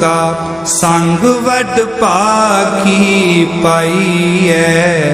ਕਾ ਸੰਗ ਵੱਡ ਭਾਗੀ ਪਾਈਐ।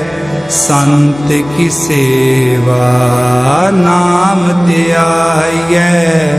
ਸੰਤ ਕੀ ਸੇਵਾ ਨਾਮ ਧਿਆਈਐ।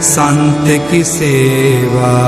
ਸੰਤ ਕੀ ਸੇਵਾ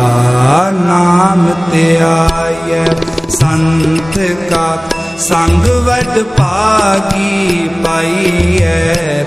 ਨਾਮ ਧਿਆਈਐ। ਸੰਤ ਕਾ ਸੰਗ ਵੱਡ ਭਾਗੀ ਪਾਈਐ।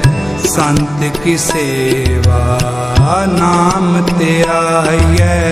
ਸੰਤ ਕੀ ਸੇਵਾ ਨਾਮ ਧਿਆਈਐ।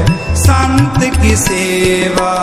ਕੀ ਸੇਵਾ,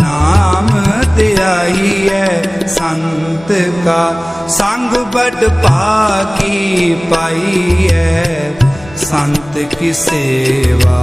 ਨਾਮ ਧਿਆਈਐ ਸੰਤ ਕਾ। ਸੰਗ ਬੜ ਭਾਗੀ ਹੈ ਸੰਤ ਕੀ ਸੇਵਾ,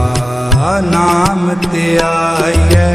ਨਾਮ ਧਿਆਈਐ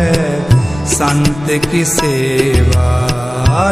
ਸੰਤ ਕੀ ਸੇਵਾ,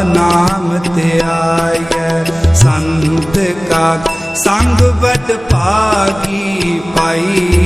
ਨਾਮ ਧਿਆਈਐ ਸੰਤ ਕਾ। ਸੰਗ ਬਟ ਭਾਗੀ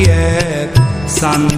ਹੈ ਸੰਤ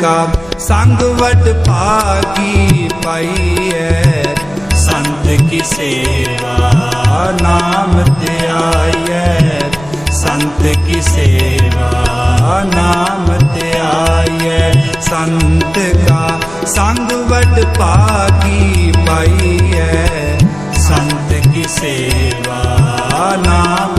ਕਾ ਸੰਗ ਵਡ ਭਾਗੀ ਪਾਈਐ ਸੰਤ ਕੀ ਸੇਵਾ ਨਾਮ ਧਿਆਈਐ ਸੰਤ ਕੀ ਸੇਵਾ ਨਾਮ ਤੇ ਧਿਆਈਐ ਸੰਤ ਕਾ ਸੰਗ ਵਡ ਭਾਗੀ ਪਾਈਐ ਸੰਤ ਕੀ ਸੇਵਾ ਨਾਮ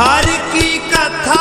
ਹਰ ਕੀ ਕਥਾ।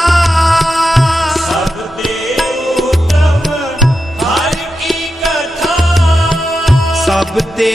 ਹਰ ਕੀ ਕਥਾ। ਸਭ ਤੇ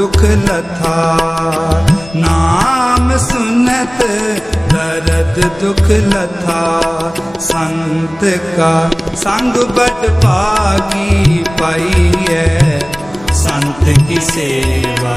ਦੁਖ ਲਥਾ ਨਾਮ ਸੁਨਤ ਦਰਦ ਦੁਖ ਲਥਾ ਸੰਤ ਕਾ ਸੰਗ ਬਟ ਪਾਗੀ ਪਾਈ ਐ ਸੰਤ ਕੀ ਸੇਵਾ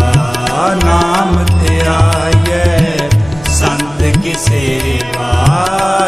ਨਾਮ ਤੇ ਆਈਐ ਸੰਤ ਕੀ ਸੇਵਾ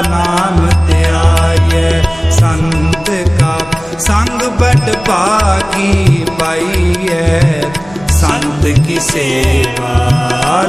ਨਾਮ ਤੇ ਆਈਐ ਸੰਤ ਕਾ ਸੰਗ ਬਟ ਪਾਗੀ ਪਾਈ ਐ ਸੰਤ ਕੀ ਸੇਵਾ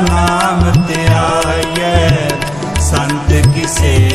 ਨਾਮ ਧਿਆਈਐ ਸੰਤ ਕੀ ਸੇਵਾ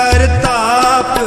ਪ੍ਰਤਾਪ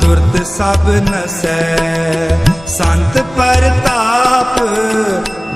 ਦੁਰਤ ਸਭ ਨਸੈ। ਸੰਤ ਪ੍ਰਤਾਪ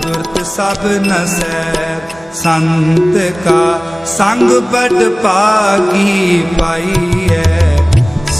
ਦੁਰਤ ਸਭ ਨਸੈ। ਸੰਤ ਕਾ ਸੰਗ ਬਟ ਪਾਗੀ ਪਾਈ ਹੈ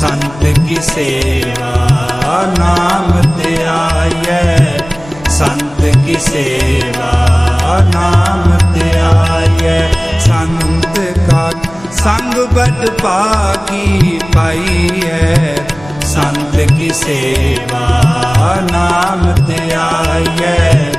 ਸੰਤ ਕੀ ਸੇਵਾ ਨਾਮ ਧਿਆਇਐ ਸੰਤ ਕੀ ਸੇਵਾ ਨਾਮ ਧਿਆਇਐ ਸੰਤ ਕਾ ਸੰਗ ਬਟ ਪਾਗੀ ਹੈ ਸੰਤ ਕੀ ਸੇਵਾ ਨਾਮ ਧਿਆਇਐ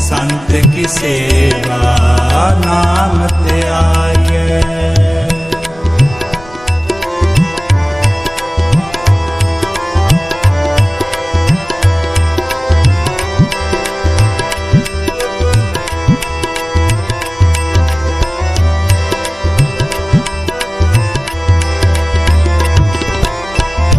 ਸੰਤ ਕੀ ਸੇਵਾ ਨਾਮ ਧਿਆਇਐ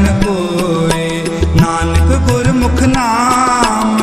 ਪਾਵੇ ਕੋਏ। ਨਾਨਕ ਗੁਰਮੁਖ ਨਾਮ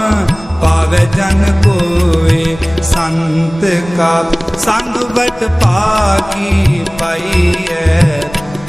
ਪਾਵੇ ਜਨ ਕੋਏ। ਸੰਤ ਕਾ ਸੰਗ ਬਟ ਪਾਗੀ ਪਾਈਐ।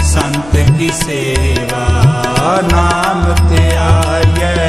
ਸੰਤ ਕੀ ਸੇਵਾ ਨਾਮ ਧਿਆਇਐ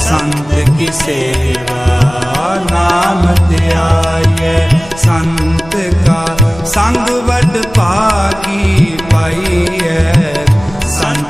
ਸੰਤ ਕੀ ਸੇਵਾ ਨਾਮ ਧਿਆਇਐ ਸੰਤ ਕਾ ਸੰਗ ਵੱਡ ਪਾਗੀ ਪਾਈਐ।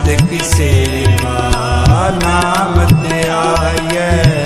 ਸੰਤ ਕੀ ਸੇਵਾ ਨਾਮ ਧਿਆਇਐ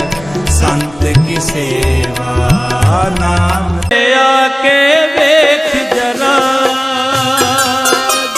ਸੰਤ ਕਿਸੇ ਸੇਵਾ ਨਾਮ ਆ ਕੇ ਵੇਖ ਜਰਾ।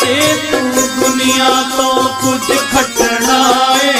ਜੇ ਤੂੰ ਦੁਨੀਆ ਤੋਂ ਕੁਝ ਖਟਣਾ ਏ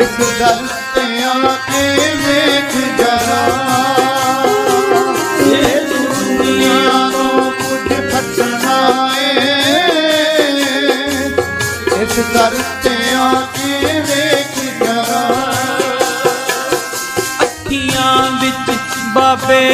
ਇਸ ਦਰ ਤੇ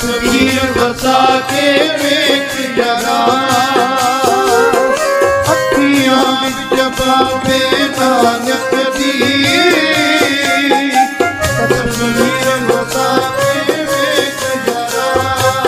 ਤਸਵੀਰ ਵਸਾ ਕੇ ਵੇਖ ਜਰਾ ਅੱਖੀਆਂ ਵਿੱਚ ਬਾਬੇ ਨਾਨਕ ਦੀ। ਤਸਵੀਰ ਵਸਾ ਕੇ ਵੇਖ ਜਰਾ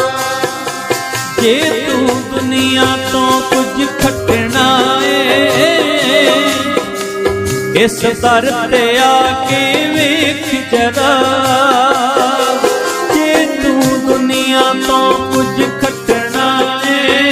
ਜੇ ਤੂੰ ਦੁਨੀਆ ਤੋਂ ਕੁਝ ਖੱਟਣਾ ਏ ਇਸ ਦਰ ਤੇ ਆ ਕੇ ਵੇਖ ਜਰਾ ਦੁਨੀਆ ਕੁਝ ਖੱਟਣਾ ਏ।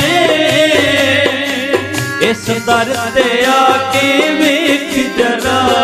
ਇਸ ਦਰ ਤੇ ਆ ਕੇ ਵੇਖ ਜਰਾ।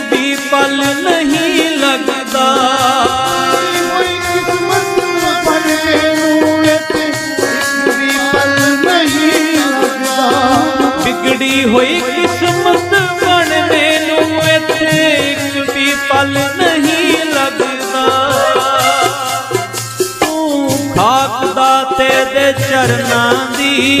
ਦੀ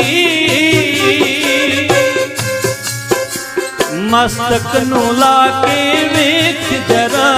ਮਸਤਕ ਨੂੰ ਲਾ ਕੇ ਵੇਖ ਜਰਾ।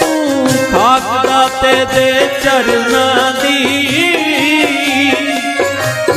ਤੂੰ ਖਾਕ ਦਾ ਦੇ ਚਰਨਾਂ ਦੀ।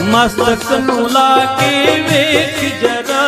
ਮਸਤਕ ਨੂੰ ਲਾ ਕੇ ਵੇਖ ਜਰਾ।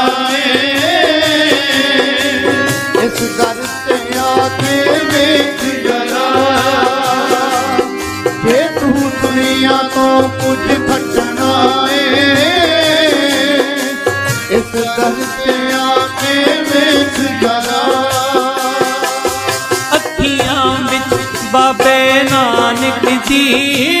ਦੀ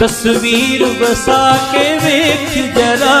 ਤਸਵੀਰ ਵਸਾ ਕੇ ਵੇਖ ਜਰਾ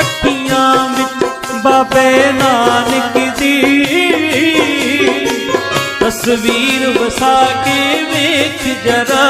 ਅੱਖੀਆਂ ਵਿੱਚ ਬਾਬੇ ਨਾਨਕ ਦੀ ਤਸਵੀਰ ਵਸਾ ਕੇ ਵੇਖ ਜਰਾ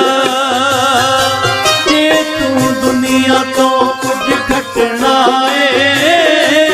ਜੇ ਤੂੰ ਦੁਨੀਆ ਤੋਂ ਕੁਝ ਖੱਟਣਾ ਏ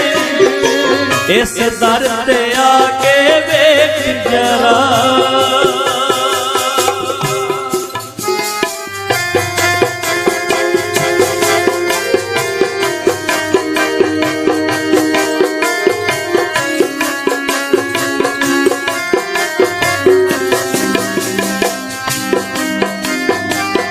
ਇਸ ਦਰ ਤੇ ਆ ਕੇ ਵੇਖ ਜਰਾ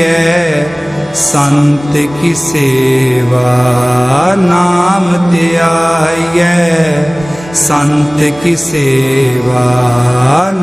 ਹੈ ਸੰਤ ਕੀ ਸੇਵਾ ਨਾਮ ਧਿਆਈਐ ਸੰਤ ਕੀ ਸੇਵਾ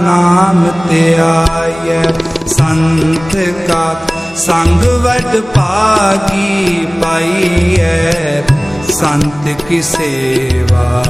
ਨਾਮ ਧਿਆਈਐ ਸੰਤ ਕਾ ਸੰਗ ਵਡ ਭਾਗੀ ਪਾਈਐ। ਸੰਤ ਕੀ ਸੇਵਾ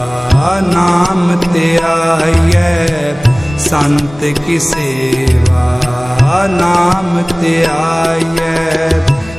ਨਾਮ ਧਿਆਈਐ ਸੰਤ ਕੀ ਸੇਵਾ ਨਾਮ ਤੇ ਧਿਆਈਐ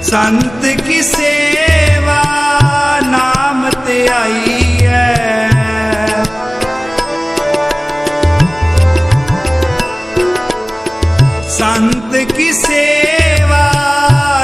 ਸੰਤ ਕੀ ਸੇਵਾ ਨਾਮ ਧਿਆਈਐ ਸੰਤ ਕੀ ਸੇਵਾ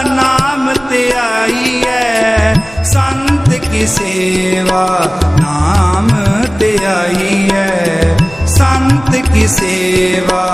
ਨਾਮ ਧਿਆਈਐ ਸੰਤ ਕੀ ਸੇਵਾ ਨਾਮ ਧਿਆਈਐ ਸੰਤ ਕੀ ਸੇਵਾ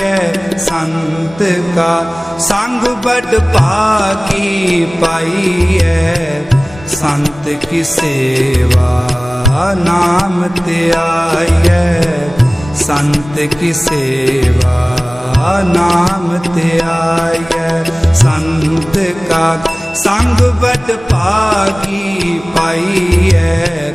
ਨਾਮ ਸੰਤ ਕਾ, ਸੰਗ ਬੜ ਭਾਗੀ ਪਾਈਐ ਸੰਤ ਕੀ ਸੇਵਾ ਨਾਮ ਤੇ ਧਿਆਈਐ ਸੰਤ ਕੀ ਸੇਵਾ ਨਾਮ ਧਿਆਈਐ ਸੰਤ ਕਾ, ਸੰਗ ਬੜ ਭਾਗੀ ਪਾਈਐ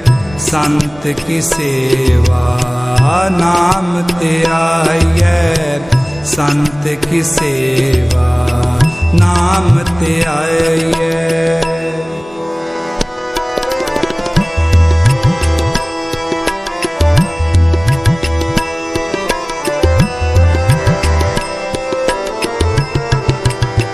ਸੰਤ ਕੀ ਸੇਵਾ ਨਾਮ ਧਿਆਈਐ ਸੰਤ ਕੀ ਸੇਵਾ ਨਾਮ ਧਿਆਈਐ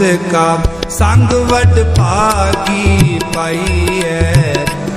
ਸੰਤ ਕਾ ਸੰਗ ਵਡ ਭਾਗੀ ਪਾਈਐ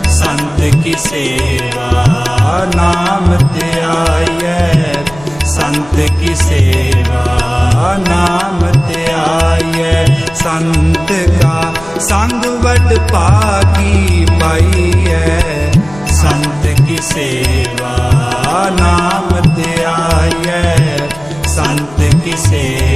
ਸੰਤ ਕੀ ਸੇਵਾ ਨਾਮ ਧਿਆਈਐ ਸੰਤ ਕੀ ਸੇਵਾ ਨਾਮ ਧਿਆਈਐ ਸੰਤ ਕਾ ਸੰਗ ਵਡ ਭਾਗੀ ਪਾਈਐ ਸੰਤ ਕੀ ਸੇਵਾ ਨਾਮ ਧਿਆਈਐ ਸੰਤ ਕੀ ਸੇਵਾ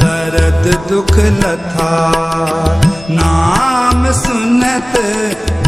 ਦਰਦ ਦੁਖ ਲਥਾ ਨਾਮ ਸੁਨਤ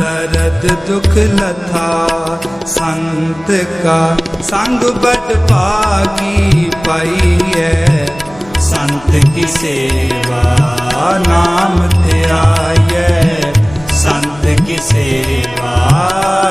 ਦਰਦ ਦੁਖ ਲਥਾ ਸੰਤ ਕਾ ਸੰਗ ਬਟ ਭਾਗੀ ਪਾਈਐ ਸੰਤ ਕੀ ਸੇਵਾ ਨਾਮ ਧਿਆਈਐ ਸੰਤ ਕੀ ਸੇਵਾ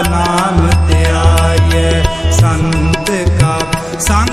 ਨਾਮ ਧਿਆਈਐ ਸੰਤ ਕਾ ਸੰਗ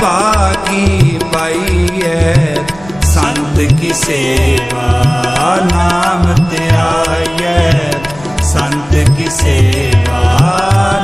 ਭਾਗੀ ਪਾਈਐ ਸੰਤ ਕੀ ਸੇਵਾ ਨਾਮ ਧਿਆਈਐ ਸੰਤ ਕੀ ਸੇਵਾ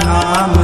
ਨਾਮ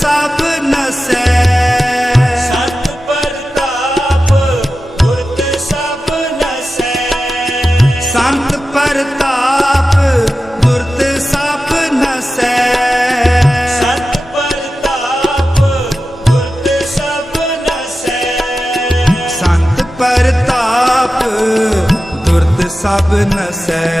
ਸਭ ਨਸੈ।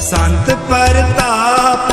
ਸੰਤ ਪਰਤਾਪ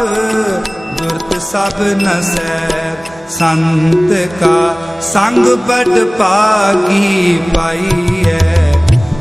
ਦੁਰਤ ਸਭ ਨਸੈ। ਸੰਤ ਕਾ ਸੰਗ ਬੜ ਪਾਗੀ ਪਾਈ ਪਾਈਐ।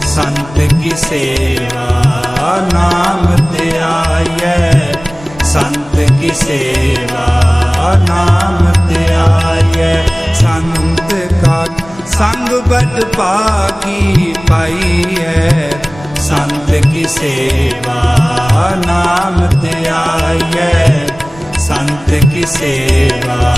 ਸੰਤ ਕੀ ਸੇਵਾ ਨਾਮ ਤੇ ਆਈਐ। ਸੰਤ ਕੀ ਸੇਵਾ ਨਾਮ ਤੇ ਆਈਐ। ਸੰਤ ਕਾ ਸੰਗ ਬੜ ਪਾਗੀ ਪਾਈ ਪਾਈਐ। ਸੰਤ ਕੀ ਸੇਵਾ ਨਾਮ ਤੇ ਆਈਐ। ਸੰਤ ਕੀ ਸੇਵਾ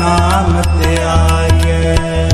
ਨਾਮ ਤੇ ਆਈਐ।